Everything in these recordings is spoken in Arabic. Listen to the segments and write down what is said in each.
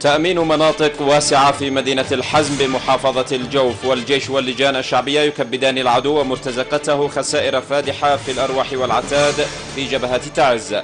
تأمين مناطق واسعة في مدينة الحزم بمحافظة الجوف والجيش واللجان الشعبية يكبدان العدو ومرتزقته خسائر فادحة في الأرواح والعتاد في جبهة تعز.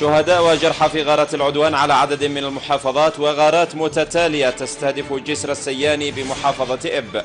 شهداء وجرحى في غارات العدوان على عدد من المحافظات وغارات متتالية تستهدف جسر السياني بمحافظة إب.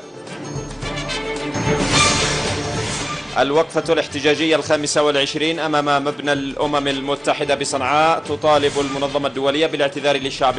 الوقفة الاحتجاجية الخامسة والعشرين أمام مبنى الأمم المتحدة بصنعاء تطالب المنظمة الدولية بالاعتذار للشعب